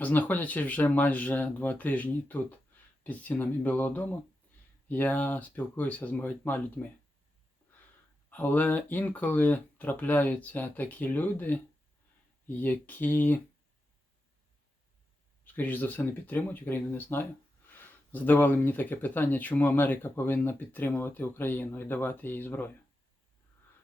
Знаходячись вже майже два тижні тут під стінами Білого Дому, я спілкуюся з багатьма людьми. Але інколи трапляються такі люди, які, скоріш за все, не підтримують Україну, не знаю. Задавали мені таке питання, чому Америка повинна підтримувати Україну і давати їй зброю.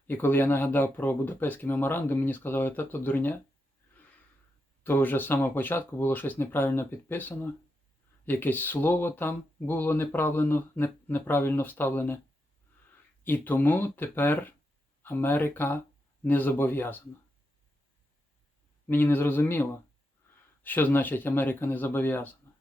І коли я нагадав про Будапештський меморандум, мені сказали, та то дурня то вже з самого початку було щось неправильно підписано, якесь слово там було неправильно, не, неправильно вставлене. І тому тепер Америка не зобов'язана. Мені не зрозуміло, що значить Америка не зобов'язана.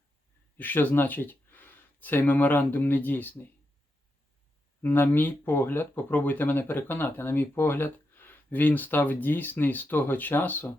І що значить цей меморандум недійсний. На мій погляд, попробуйте мене переконати, на мій погляд, він став дійсний з того часу,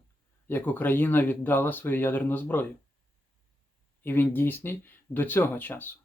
як Україна віддала свою ядерну зброю. І він дійсний до цього часу.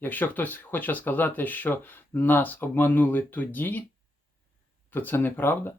Якщо хтось хоче сказати, що нас обманули тоді, то це неправда.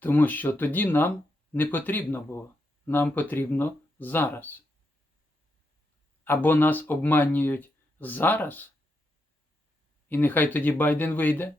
Тому що тоді нам не потрібно було. Нам потрібно зараз. Або нас обманюють зараз, і нехай тоді Байден вийде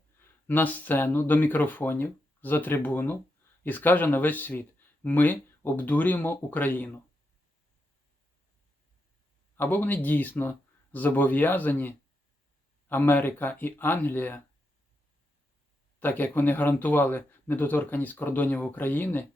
на сцену до мікрофонів за трибуну і скаже на весь світ: ми обдурюємо Україну. Або вони дійсно зобов'язані Америка і Англія, так як вони гарантували недоторканість кордонів України,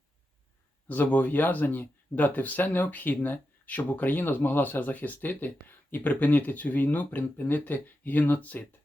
зобов'язані дати все необхідне, щоб Україна змогла себе захистити і припинити цю війну, припинити геноцид.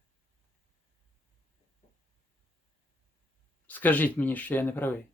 Скажіть мені, що я не правий.